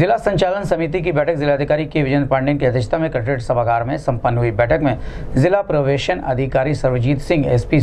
जिला संचालन समिति की बैठक जिलाधिकारी के विजय पांडे की अध्यक्षता में कलेक्ट्रेट सभागार में संपन्न हुई बैठक में जिला प्रवेशन अधिकारी सर्वजीत सिंह, एसपी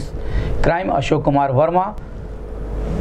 क्राइम अशोक कुमार वर्मा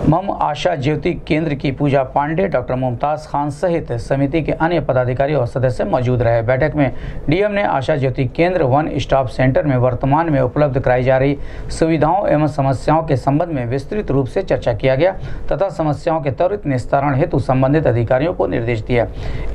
मम आशा ज्योति केंद्र की पूजा पांडे, डॉक्टर मुमताज़ खान सहित समिति के अन्य पदाधिकारी और सदस्य मौजूद रहे। बैठक में डीएम ने आशा ज्योति केंद्र वन स्टॉप सेंटर में वर्तमान में उपलब्ध कराई जा रही सुविधाओं एवं समस्याओं के संबंध में विस्तृत रूप से चर्चा किया गया तथा समस्याओं के त्वरित निस्तारण हेतु संबंधित अधिकारियों को निर्देश दिया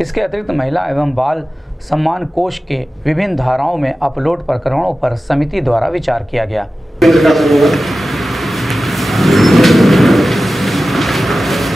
इसके अतिरिक्त महिला एवं बाल सम्मान कोष के विभिन्न धाराओं में अपलोड प्रकरणों पर समिति द्वारा विचार किया गया।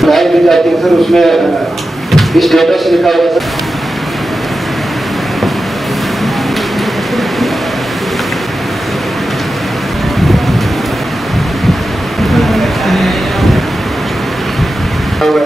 ड्राइव दी जाती है सर उसमें स्टेटस लिखा हुआ सर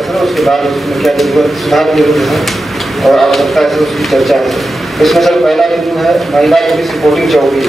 सर उसके बाद उसमें क्या ज़रूरत सुधार की ज़रूरत है और आवश्यकता है, उसकी चर्चा है। इसमें सर पहला जो है महिला पुलिस रिपोर्टिंग चौकी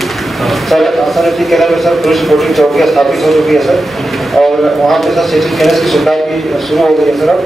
सर आसान के केंद्र में सर पुलिस रिपोर्टिंग चौकी स्थापित हो चुकी है सर और वहाँ पे सर सिटी कैनेस की सुविधा भी शुरू हो गई है सर अब।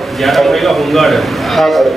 है। हाँ सर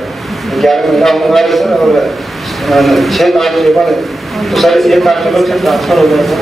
ग्यारह महीना होमगार्ड है सर और छः कांस्टेबल है। तो सर एक कांस्टेबल से ट्रांसफ़र हो गया सर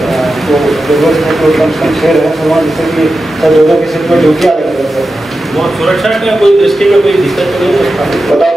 तो है तो कम से कम छः रहे सर वहाँ जिससे कि सर दोनों की सिर्फ़ ड्यूटी आ रही है सर। बहुत सुरक्षा का कोई दृष्टि में कोई दिक्कत तो नहीं है? बताओ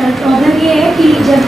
प्रॉब्लम ये है कि जब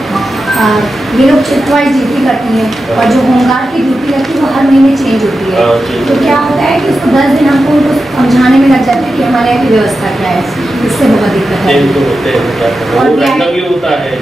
ये लोग शिफ्ट वाइज ड्यूटी करती हैं और जो होमगार्ड की ड्यूटी रहती है वो हर महीने चेंज होती है। हाँ, तो क्या होता है। कि उसको दस दिन हमको उनको समझाने में लग जाता है कि हमारे यहाँ की व्यवस्था क्या है। इससे बहुत दिक्कत है। तो और क्या होता है।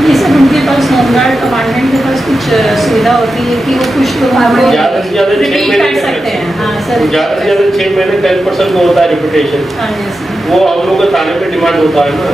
है ये सब उनके पास होमगार्ड कमांडेंट के पास कुछ सुविधा होती है कि वो कुछ लोग ज़्यादा से ज़्यादा छह महीने कर सकते हैं। हाँ। सर। ज़्यादा से ज़्यादा छह महीने टेन परसेंट में होता है रिपीटेशन हाँ सर वो हम लोग का थाने पे डिमांड होता है ना।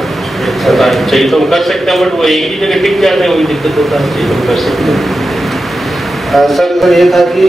है। चाहिए तो हम कर सकते हैं बट वो एक ही जगह टिक जाते हैं वही दिक्कत होता है चाहिए तो हम कर सकते हैं। सर सर ये था कि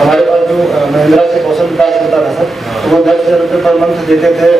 हमारे पास जो महिंद्रा से कौशल विकास होता था सर तो वो दस हज़ार रुपये पर मंथ देते थे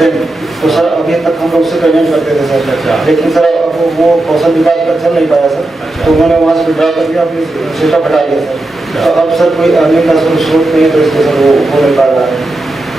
दिन। तो सर अभी तक हम लोग से पेमेंट करते थे सर। अच्छा। लेकिन सर अब वो- कौशल विकास का चल नहीं पाया सर। अच्छा। तो उन्होंने वहाँ से विड्रा करके अपनी सेटअप हटा दिया सर। तो अब सर कोई अर्निंग का सर स्रोत नहीं है तो इसलिए सर वो हो नहीं पा रहा है।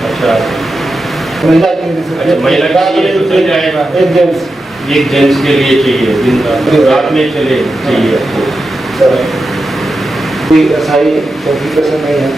अच्छा। महिला के लिए अच्छा, महिला के लिए जाएगा। एक जेंट्स। एक जेंट्स के लिए चाहिए दिन रात रात में चले चाहिए आपको। सर कोई असाई कॉम्प्लिकेशन नहीं है।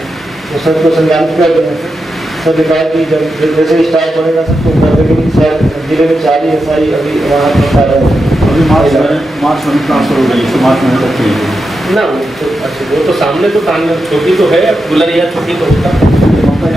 तो सर को संज्ञान कर देंगे सर सर ने कहा कि जब जैसे स्टार्ट बढ़ेगा सर तो कर देंगे कि सर ज़िले में चार ही एस आई अभी वहाँ पे कर रहे हैं। अभी मार्च में मार्च में ट्रांसफ़र हो गई मार्च महीने तक चाहिए। ना तो अच्छा वो तो सामने तो छोटी तो है गुलरिया छोटी तो होता।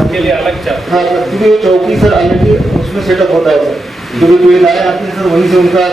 आपके लिए अलग चार्ज हाँ क्योंकि वो चौकी सर ऑलरेडी उसमें सेटअप होता है। सर क्योंकि कोई लाए है सर वहीं से उनका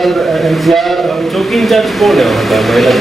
एन सी आर चौकी इंचार्ज कौन है वहाँ का? महिला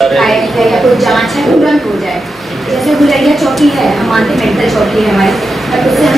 फ़ाइल है या कोई जाँच है तुरंत हो जाए। जैसे गुलरिया चौकी है हम मानते मेडिकल चौकी है हमारी उससे